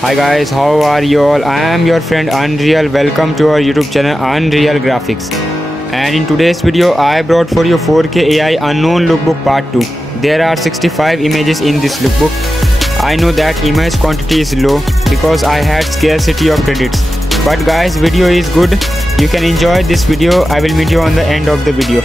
Hi guys, how are you all? I am your friend Unreal. Welcome to our YouTube channel Unreal Grafix. And in today's video, I brought for you 4K AI Unknown Lookbook Part 2. There are 65 images in this lookbook. I know that image quantity is low because I had scarcity of credits. But guys, video is good. You can enjoy this video. I will meet you on the end of the video.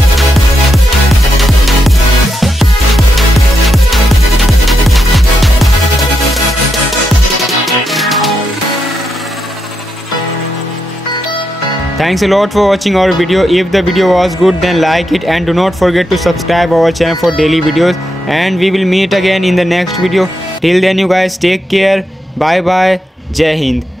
Thanks a lot for watching our video. If the video was good then like it and do not forget to subscribe our channel for daily videos and we will meet again in the next video. Till then you guys take care. Bye bye. Jai Hind.